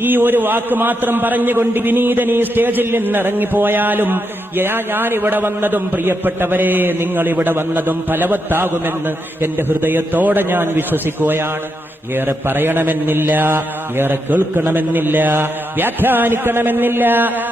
ഈ ഒരു വാക്ക് മാത്രം പറഞ്ഞുകൊണ്ട് വിനീതൻ ഈ സ്റ്റേജിൽ നിന്നിറങ്ങിപ്പോയാലും ഞാൻ ഇവിടെ വന്നതും പ്രിയപ്പെട്ടവരെ നിങ്ങൾ ഇവിടെ വന്നതും ഫലവത്താകുമെന്ന് എന്റെ ഹൃദയത്തോടെ ഞാൻ വിശ്വസിക്കുകയാണ്. ഏറെ പറയണമെന്നില്ല ഏറെ കേൾക്കണമെന്നില്ല വ്യാഖ്യാനിക്കണമെന്നില്ല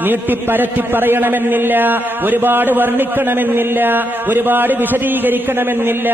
നീട്ടിപ്പരത്തി പറയണമെന്നില്ല ഒരുപാട് വർണിക്കണമെന്നില്ല ഒരുപാട് വിശദീകരിക്കണമെന്നില്ല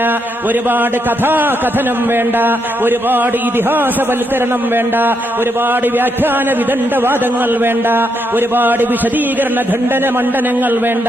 ഒരുപാട് കഥാകഥനം വേണ്ട ഒരുപാട് ഇതിഹാസവൽക്കരണം വേണ്ട ഒരുപാട് വ്യാഖ്യാന വിദണ്ഡവാദങ്ങൾ വേണ്ട ഒരുപാട് വിശദീകരണ ഖണ്ഡന മണ്ഡനങ്ങൾ വേണ്ട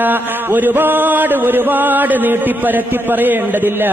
ഒരുപാട് ഒരുപാട് നീട്ടിപ്പരത്തി പറയേണ്ടതില്ല.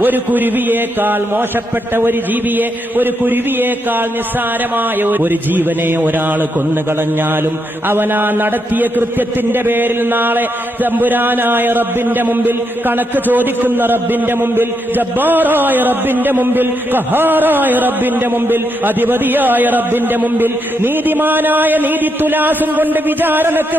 ഒരു കുരുവിയേക്കാൾ മോശപ്പെട്ട ഒരു ജീവിയെ ഒരു കുരുവിയേക്കാൾ നിസ്സാരമായ ഒരു ജീവനെ ഒരാൾ കൊന്നുകളഞ്ഞാലും അവനാ നടത്തിയ കൃത്യത്തിന്റെ പേരിൽ നാളെ തമ്പുരാനായ റബ്ബിന്റെ മുമ്പിൽ കണക്ക് ചോദിക്കുന്ന റബ്ബിന്റെ മുമ്പിൽ ജബ്ബാറായ റബ്ബിന്റെ മുമ്പിൽ കഹാറായ റബ്ബിന്റെ മുമ്പിൽ അധിപതിയായ റബ്ബിന്റെ മുമ്പിൽ നീതിമാനായ നീതി തുലാസം കൊണ്ട് വിചാരണക്ക്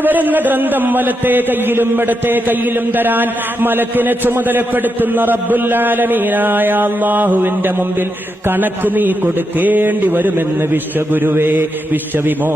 വരുന്ന ഗ്രന്ഥം വലത്തെ കയ്യിലും ഇടത്തെ കയ്യിലും തരാൻ മലക്കിനെ ചുമതലപ്പെടുത്തുന്ന റബ്ബുല്ലാലമീനായ അള്ളാഹുവിന്റെ മുമ്പിൽ കണക്ക് നീ കൊടുക്കേണ്ടി വരുമെന്ന് വിശ്വഗുരുവേ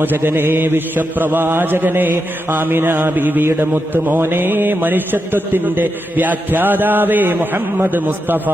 വിശ്വവിമോചകനെ വിശ്വപ്രവാചകനെ ആമിന ബീവിയുടെ മുത്തുമോനെ മനുഷ്യത്വത്തിന്റെ വ്യാഖ്യാതാവേ മുഹമ്മദ് മുസ്തഫ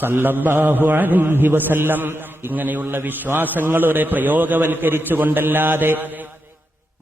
സല്ലല്ലാഹു അലൈഹി വസല്ലം. ഇങ്ങനെയുള്ള വിശ്വാസങ്ങളുടെ പ്രയോഗവൽക്കരിച്ചുകൊണ്ടല്ലാതെ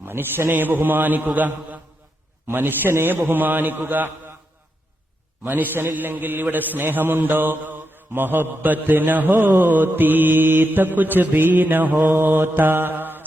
മനുഷ്യനെ ബഹുമാനിക്കുക മനുഷ്യനെ ബഹുമാനിക്കുക. മനുഷ്യനില്ലെങ്കിൽ ഇവിടെ സ്നേഹമുണ്ടോ? മൊഹബത്ത് നഹോത്തി കുച്ച് ബീ നഹോത്ത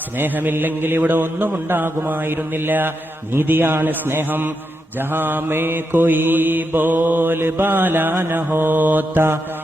സ്നേഹമില്ലെങ്കിൽ ഇവിടെ ഒന്നും ഉണ്ടാകുമായിരുന്നില്ല. നീതിയാണ് സ്നേഹം. ജഹാമേ കോയി ബോൽ ബാലാന ഹോത്ത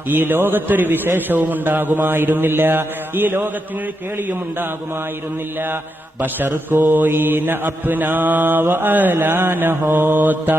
ഈ ലോകത്തൊരു വിശേഷവും ഉണ്ടാകുമായിരുന്നില്ല. ഈ ലോകത്തിനൊരു കേളിയും ഉണ്ടാകുമായിരുന്നില്ല. ബഷർ കോയിന അപ്നാവ അലാന ഹോത്ത.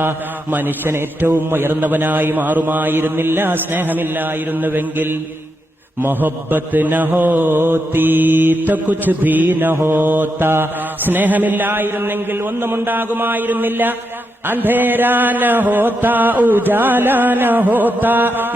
മനുഷ്യൻ ഏറ്റവും ഉയർന്നവനായി മാറുമായിരുന്നില്ല സ്നേഹമില്ലായിരുന്നുവെങ്കിൽ മൊഹബത്ത് कुछ भी ഭീ നഹോത്ത സ്നേഹമില്ലായിരുന്നെങ്കിൽ ഒന്നുമുണ്ടാകുമായിരുന്നില്ല। അന്ധേരാന ഹോത്ത ഉജാലാന ഹോത്ത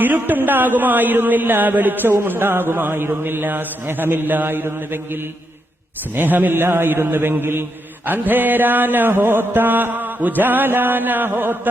ഇരുട്ടുണ്ടാകുമായിരുന്നില്ല വെളിച്ചവും ഉണ്ടാകുമായിരുന്നില്ല സ്നേഹമില്ലായിരുന്നുവെങ്കിൽ സ്നേഹമില്ലായിരുന്നുവെങ്കിൽ അന്ധേരാന ഹോത്ത ഉജാലാന ഹോത്ത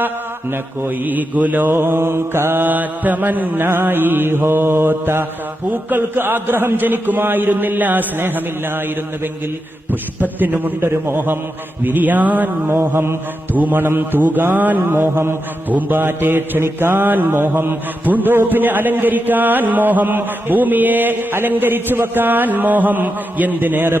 ന കോയി ഗുലോം കാറ്റമന്നായി ഹോത്ത. പൂക്കൾക്ക് ആഗ്രഹം ജനിക്കുമായിരുന്നില്ല സ്നേഹമില്ലായിരുന്നുവെങ്കിൽ പുഷ്പത്തിനുമുണ്ടൊരു മോഹം വിരിയാൻ മോഹം തൂമണം തൂകാൻ മോഹം പൂമ്പാറ്റെ ക്ഷണിക്കാൻ മോഹം പൂന്തോപ്പിനെ അലങ്കരിക്കാൻ മോഹം ഭൂമിയെ അലങ്കരിച്ചു വെക്കാൻ മോഹം. എന്തിനേറെ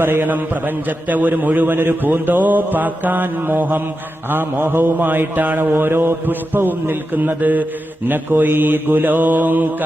പറയണം പ്രപഞ്ചത്തെ ഒരു മുഴുവനൊരു പൂന്തോപ്പാക്കാൻ മോഹം. ആ മോഹവുമായിട്ടാണ് ഓരോ പുഷ്പവും നിൽക്കുന്നത്. നൊയ് ഗുലോങ്ക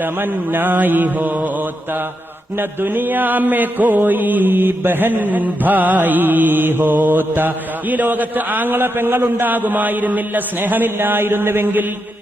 തമന്നായി ഹോത്ത. न ദുനിയാ മേ കോയി ഭായി ഹോത്ത. ഈ ലോകത്ത് ആങ്ങള പെങ്ങളുണ്ടാകുമായിരുന്നില്ല സ്നേഹമില്ലായിരുന്നുവെങ്കിൽ.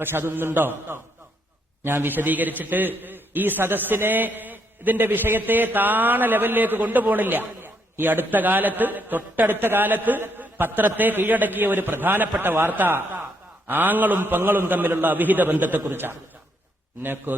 പക്ഷെ അതൊന്നുണ്ടോ? ഞാൻ വിശദീകരിച്ചിട്ട് ഈ സദസ്സിനെ ഇതിന്റെ വിഷയത്തെ താണ ലെവലിലേക്ക് കൊണ്ടുപോണില്ല. ഈ അടുത്ത കാലത്ത് തൊട്ടടുത്ത കാലത്ത് പത്രത്തെ കീഴടക്കിയ ഒരു പ്രധാനപ്പെട്ട വാർത്ത ആങ്ങളും പങ്ങളും തമ്മിലുള്ള അവിഹിത ബന്ധത്തെക്കുറിച്ചാണ്. നക്കോ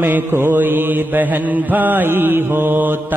میں കോയി ബഹൻ ഭായി ഹോത്ത.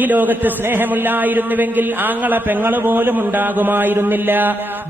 ഈ ലോകത്ത് സ്നേഹമില്ലായിരുന്നുവെങ്കിൽ ആങ്ങളെ പെങ്ങൾ പോലും ഉണ്ടാകുമായിരുന്നില്ല.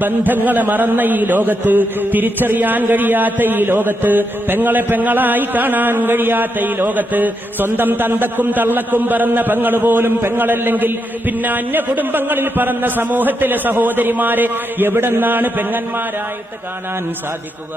ബന്ധങ്ങളെ മറന്ന ഈ ലോകത്ത് തിരിച്ചറിയാൻ കഴിയാത്ത ഈ ലോകത്ത് പെങ്ങളെ പെങ്ങളായി കാണാൻ കഴിയാത്ത ഈ ലോകത്ത് സ്വന്തം തന്തക്കും തള്ളക്കും പറന്ന പെങ്ങൾ പോലും പെങ്ങളല്ലെങ്കിൽ പിന്നെ അന്യ കുടുംബങ്ങളിൽ പറന്ന സമൂഹത്തിലെ സഹോദരിമാരെ എവിടെന്നാണ് പെങ്ങന്മാരായിട്ട് കാണാൻ സാധിക്കുക?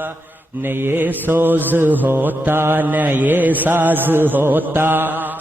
നയേ സോസ് ഹോത്ത നയേ സാസ് ഹോത്ത.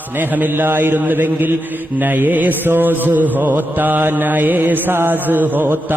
സ്നേഹമില്ലായിരുന്നുവെങ്കിൽ നയേ സോസ് ഹോത്ത നയേ സാസ് ഹോത്ത.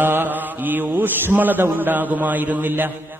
ഈ ഊഷ്മളത ഉണ്ടാകുമായിരുന്നില്ല.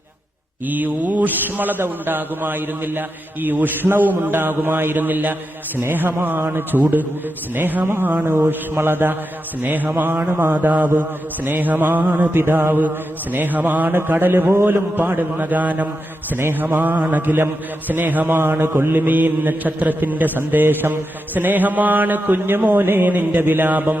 ഈ ഊഷ്മളത ഉണ്ടാകുമായിരുന്നില്ല ഈ ഉഷ്ണവും ഉണ്ടാകുമായിരുന്നില്ല. സ്നേഹമാണ് ചൂട് സ്നേഹമാണ് ഊഷ്മളത സ്നേഹമാണ് മാതാവ് സ്നേഹമാണ് പിതാവ് സ്നേഹമാണ് കടൽ പോലും പാടുന്ന ഗാനം സ്നേഹമാണ് അഖിലം സ്നേഹമാണ് കൊള്ളിമീൻ നക്ഷത്രത്തിന്റെ സന്ദേശം സ്നേഹമാണ് കുഞ്ഞുമോനെ നിന്റെ വിലാപം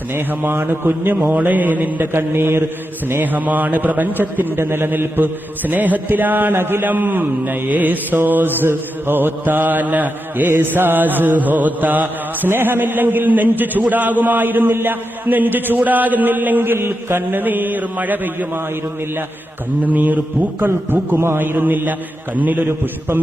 സ്നേഹമാണ് കുഞ്ഞുമോളെ നിന്റെ കണ്ണീർ സ്നേഹമാണ് പ്രപഞ്ചത്തിന്റെ നിലനിൽപ്പ് സ്നേഹത്തിലാണ് അഖിലം നയേസോസ് ഹോത്താന ഏസാസ് ഹോത്ത സ്നേഹമില്ലെങ്കിൽ നെഞ്ചു ചൂടാകുമായിരുന്നില്ല. നെഞ്ചു ചൂടാകുന്നില്ലെങ്കിൽ കണ്ണുനീർ മഴ പെയ്യുമായിരുന്നില്ല. കണ്ണുനീർ പൂക്കൾ പൂക്കുമായിരുന്നില്ല. കണ്ണിലൊരു പുഷ്പം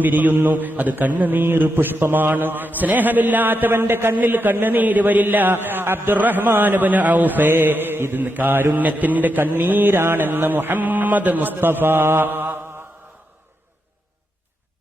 വിരിയുന്നു. അത് കണ്ണുനീർ പുഷ്പമാണ്. സ്നേഹമില്ലാത്തവന്റെ കണ്ണിൽ കണ്ണുനീര് വരില്ല. അബ്ദുറഹ്മാൻ ബിൻ ഔഫേ ഇത് കാരുണ്യത്തിന്റെ കണ്ണീരാണെന്ന് മുഹമ്മദ് മുസ്തഫ.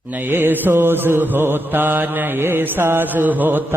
നയേ സോസ് ഹോത്ത നയേ സാസ് ഹോത്ത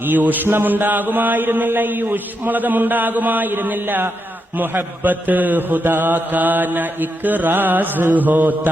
ഈ ഉഷ്ണമുണ്ടാകുമായിരുന്നില്ല ഈ ഉഷ്മളതമുണ്ടാകുമായിരുന്നില്ല. മുഹബത്ത് ഹുദാക്കാന ഇക്റാസ് ഹോത്ത.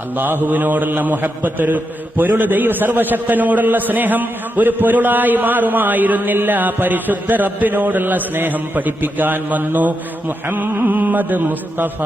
അള്ളാഹുവിനോടുള്ള മുഹബത്ത് ഒരു പൊരുൾ ദൈവ സർവശക്തനോടുള്ള സ്നേഹം ഒരു പൊരുളായി മാറുമായിരുന്നില്ല. പരിശുദ്ധ റബ്ബിനോടുള്ള സ്നേഹം പഠിപ്പിക്കാൻ വന്നു മുഹമ്മദ് മുസ്തഫ.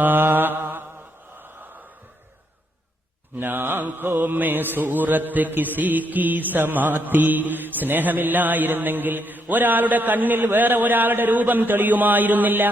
മേ സൂറത്ത് കിസി കി സമാതി സ്നേഹമില്ലായിരുന്നെങ്കിൽ ഒരാളുടെ കണ്ണിൽ വേറെ ഒരാളുടെ രൂപം തെളിയുമായിരുന്നില്ല.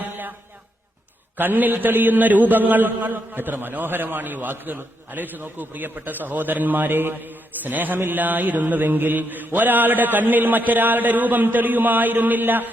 കണ്ണിൽ തെളിയുന്ന രൂപങ്ങൾ. എത്ര മനോഹരമാണ് ഈ വാക്കുകൾ. ആലോചിച്ച് നോക്കൂ പ്രിയപ്പെട്ട സഹോദരന്മാരെ സ്നേഹമില്ലായിരുന്നുവെങ്കിൽ ഒരാളുടെ കണ്ണിൽ മറ്റൊരാളുടെ രൂപം തെളിയുമായിരുന്നില്ല.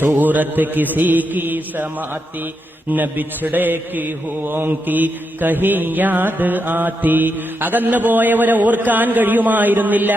സൂറത്ത് കിസി കി സമാതി न बिछड़े की हुओं की കഹി യാദ് ആത്തി അകന്നു പോയവരെ ഓർക്കാൻ കഴിയുമായിരുന്നില്ല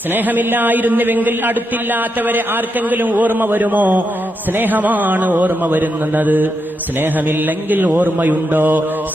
സ്നേഹമില്ലായിരുന്നുവെങ്കിൽ അടുത്തില്ലാത്തവരെ ആർക്കെങ്കിലും ഓർമ്മ വരുമോ? സ്നേഹമാണ് ഓർമ്മ വരുന്നത്. സ്നേഹമില്ലെങ്കിൽ ഓർമ്മയുണ്ടോ?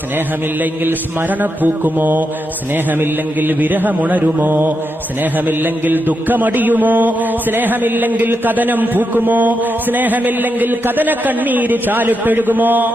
സ്നേഹമില്ലെങ്കിൽ സ്മരണ പൂക്കുമോ? സ്നേഹമില്ലെങ്കിൽ വിരഹമുണരുമോ? സ്നേഹമില്ലെങ്കിൽ ദുഃഖമടിയുമോ? സ്നേഹമില്ലെങ്കിൽ കഥനം പൂക്കുമോ? സ്നേഹമില്ലെങ്കിൽ കഥന കണ്ണീര് ചാലിട്ടൊഴുകുമോ?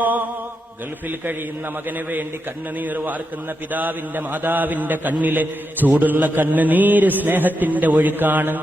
ഗൾഫിൽ കഴിയുന്ന മകന് വേണ്ടി കണ്ണുനീർ വാർക്കുന്ന പിതാവിന്റെ മാതാവിന്റെ കണ്ണിലെ ചൂടുള്ള കണ്ണുനീര് സ്നേഹത്തിന്റെ ഒഴുക്കാണ്.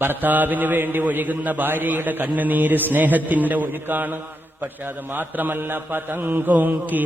ഭർത്താവിന് വേണ്ടി ഒഴുകുന്ന ഭാര്യയുടെ കണ്ണുനീര് സ്നേഹത്തിന്റെ ഒഴുക്കാണ്. പക്ഷെ അത് മാത്രമല്ല പതങ്കോങ്കി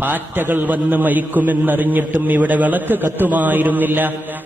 പാറ്റകൾ വന്ന് മരിക്കുമെന്നറിഞ്ഞിട്ടും ഇവിടെ വിളക്ക് കത്തുമായിരുന്നില്ല.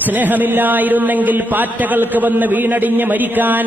സ്നേഹമില്ലായിരുന്നെങ്കിൽ പാറ്റകൾക്ക് വന്ന് വീണടിഞ്ഞ് മരിക്കാൻ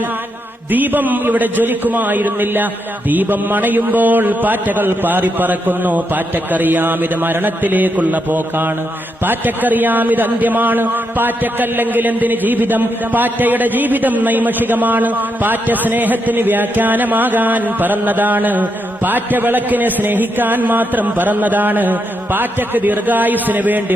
ദീപം ഇവിടെ ജ്വലിക്കുമായിരുന്നില്ല. ദീപം മണയുമ്പോൾ പാറ്റകൾ പാറിപ്പറക്കുന്നു. പാറ്റക്കറിയാം ഇത് മരണത്തിലേക്കുള്ള പോക്കാണ്. പാറ്റക്കറിയാം ഇത് അന്ത്യമാണ്. പാറ്റക്കല്ലെങ്കിൽ എന്തിന് ജീവിതം? പാറ്റയുടെ ജീവിതം നൈമഷികമാണ്. പാറ്റ സ്നേഹത്തിന് വ്യാഖ്യാനമാകാൻ പറന്നതാണ് പാറ്റ വിളക്കിനെ സ്നേഹിക്കാൻ മാത്രം പറന്നതാണ് പാറ്റക്ക് ദീർഘായുസിന് വേണ്ടി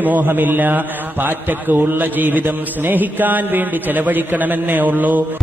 മോഹമില്ല. പാറ്റക്ക് ഉള്ള ജീവിതം സ്നേഹിക്കാൻ വേണ്ടി ചെലവഴിക്കണമെന്നേ ഉള്ളൂ.